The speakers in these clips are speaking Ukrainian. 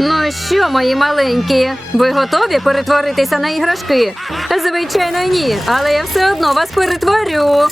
Ну що, мої маленькі, ви готові перетворитися на іграшки? Звичайно, ні, але я все одно вас перетворю.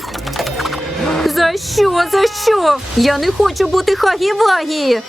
За що? За що? Я не хочу бути хагі-вагі.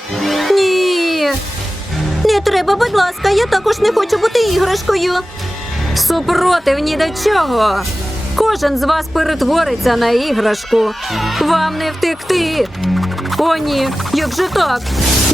Ні. Не треба, будь ласка, я також не хочу бути іграшкою. Супротив ні до чого. Кожен з вас перетвориться на іграшку. Вам не втекти. О, ні, як же так?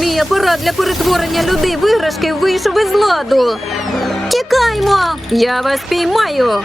Мій апарат для перетворення людей в іграшки вийшов із ладу. Тікаймо! Я вас піймаю.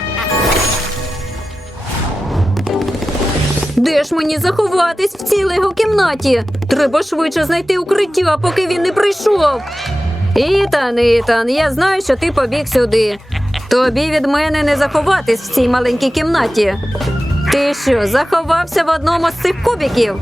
Де ж мені заховатись в цій лего кімнаті? Треба швидше знайти укриття, поки він не прийшов. Ітан, Ітан, я знаю, що ти побіг сюди. Тобі від мене не заховатись в цій маленькій кімнаті. Ти що, заховався в одному з цих кубиків?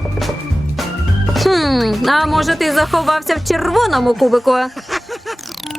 Хм, а може ти заховався в червоному кубику?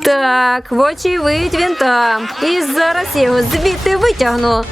Так, вочевидь він там. І зараз його звідти витягну.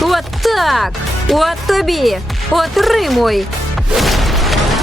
От так. От тобі. Отримуй.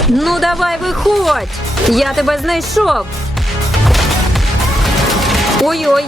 Ну, давай виходь. Я тебе знайшов. Ой-ой,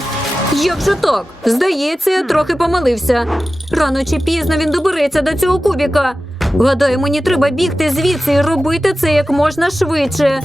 як же так? Здається, я трохи помилився. Рано чи пізно він добереться до цього кубіка. Гадаю, мені треба бігти звідси і робити це як можна швидше.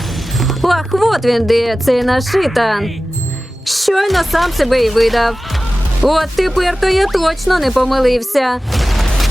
Ах, от він де, цей наш Ітан. Щойно сам себе і видав. От тепер то я точно не помилився.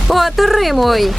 Отримуй.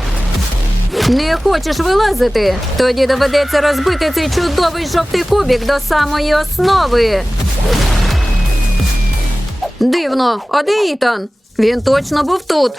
Не хочеш вилазити? Тоді доведеться розбити цей чудовий жовтий кубік до самої основи. Дивно, а де Ітан? Він точно був тут.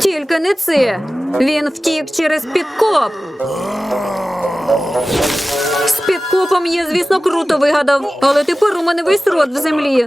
Тільки не це. Він втік через підкоп. З підкопом я, звісно, круто вигадав, але тепер у мене весь рот в землі.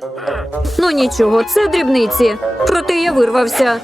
Ну нічого, це дрібниці. Проте я вирвався.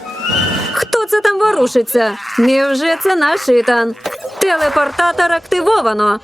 Хто це там ворушиться? Невже це наш Ітан? Телепортатор активовано.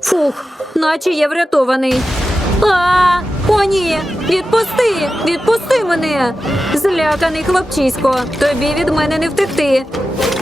Фух, наче я врятований. А, о ні, відпусти, відпусти мене. Зляканий хлопчисько, тобі від мене не втекти.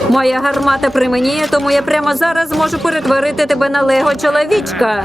Моя гармата при мені, тому я прямо зараз зможу перетворити тебе на лего чоловічка.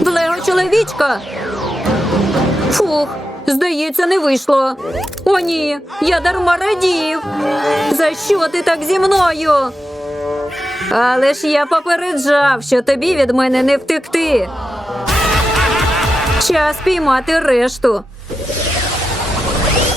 В лего чоловічка. Фух, здається, не вийшло. О, ні, я дарма радів. За що ти так зі мною? Але ж я попереджав, що тобі від мене не втекти. Час піймати решту.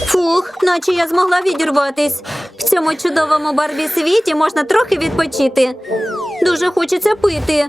Фух, наче я змогла відірватись. В цьому чудовому барбі світі можна трохи відпочити. Дуже хочеться пити.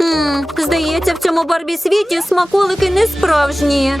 м здається, в цьому барбі світі смаколики не справжні.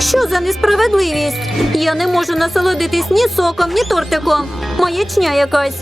Що за несправедливість? Я не можу насолодитись ні соком, ні тортиком. Маячня якась.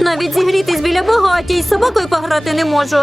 Навіть зігрітись біля багаття і собакою пограти не можу,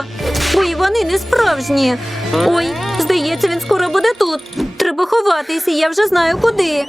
бо і вони не справжні. Ой, здається, він скоро буде тут. Треба ховатися, я вже знаю куди.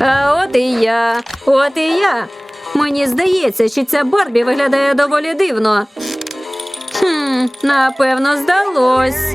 А от і я, от і я. Мені здається, що ця Барбі виглядає доволі дивно. Хм, напевно, здалось.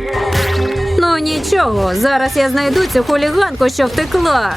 Ну нічого, зараз я знайду цю хуліганку, що втекла.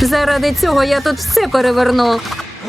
Заради цього я тут все переверну.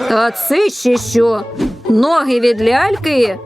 А це ще що? Ноги від ляльки?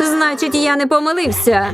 Значить, я не помилився.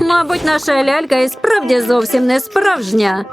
Мабуть, наша лялька і справді зовсім не справжня.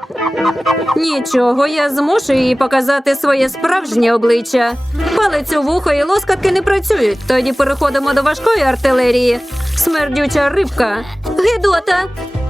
Нічого, я змушу їй показати своє справжнє обличчя. Палець у вухо і лоскатки не працюють. Тоді переходимо до важкої артилерії. Смердюча рибка. Гидота.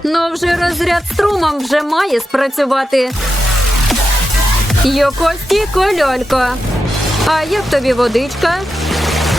Ну вже розряд струмом вже має спрацювати. Йокості кольолько. А як тобі водичка?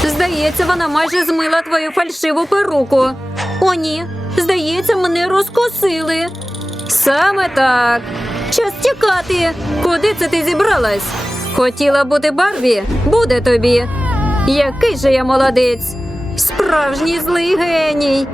Здається, вона майже змила твою фальшиву перуку. О, ні. Здається, мене розкосили. Саме так. Час тікати. Куди це ти зібралась? Хотіла бути Барбі? Буде тобі. Який же я молодець. Справжній злий геній.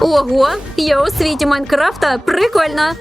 Ого, я у світі Майнкрафта прикольно.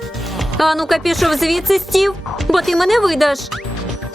А ну-ка пішов звідси стів, бо ти мене видаш.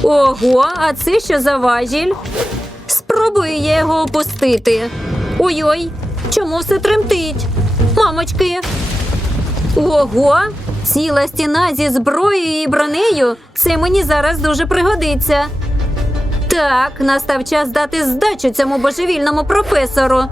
Ого, а це що за важіль? Спробую я його опустити. Ой-ой, чому все тремтить? Мамочки. Ого, ціла стіна зі зброєю і бронею. Це мені зараз дуже пригодиться. Так, настав час дати здачу цьому божевільному професору.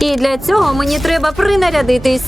І для цього мені треба принарядитись.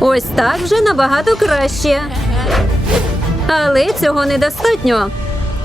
Ось так вже набагато краще. Але цього недостатньо.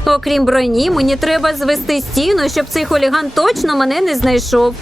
Окрім броні, мені треба звести стіну, щоб цей хуліган точно мене не знайшов.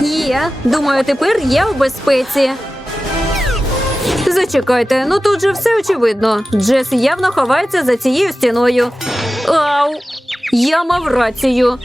Є, думаю, тепер я у безпеці. Зачекайте, ну тут же все очевидно. Джес явно ховається за цією стіною. Ау! Я мав рацію.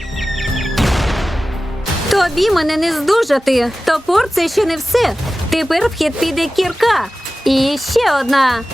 Тобі мене не здужати. Топор це ще не все. Тепер в хід піде кірка. І ще одна.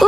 О!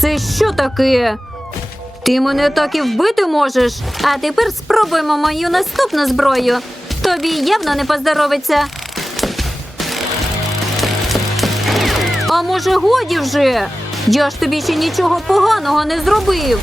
Це що таке? Ти мене так і вбити можеш. А тепер спробуємо мою наступну зброю. Тобі явно не поздоровиться. А може, годі вже? Я ж тобі ще нічого поганого не зробив.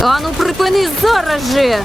Ану, припини зараз же.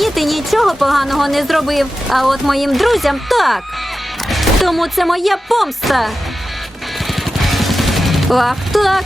Мені ти нічого поганого не зробив, а от моїм друзям так. Тому це моя помста. Ах так.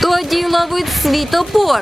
Тоді ловить свій топор.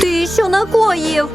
Ти що накоїв?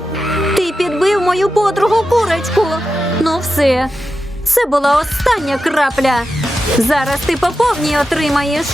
Ти підбив мою подругу курочку. Ну все. Це була остання крапля. Зараз ти по повній отримаєш.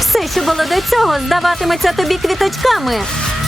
Все, що було до цього, здаватиметься тобі квіточками.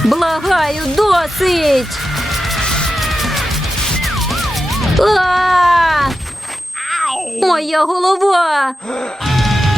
Благаю, досить. А! Моя голова.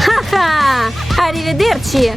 Ха-ха! Арівідерчі!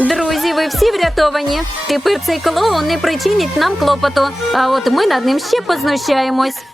Друзі, ви всі врятовані. Тепер цей клоун не причинить нам клопоту. А от ми над ним ще познущаємось.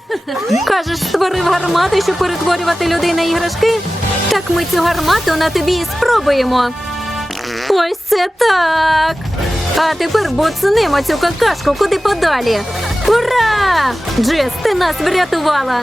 Кажеш, створив гармату, щоб перетворювати людей на іграшки? Так ми цю гармату на тобі і спробуємо. Ось це так. А тепер буцнемо цю какашку куди подалі. Ура! Джес, ти нас врятувала.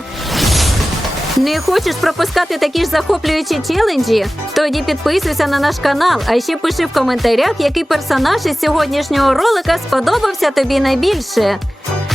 Не хочеш пропускати такі ж захоплюючі челенджі? Тоді підписуйся на наш канал, а ще пиши в коментарях, який персонаж із сьогоднішнього ролика сподобався тобі найбільше.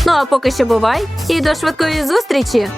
Ну а поки що бувай і до швидкої зустрічі!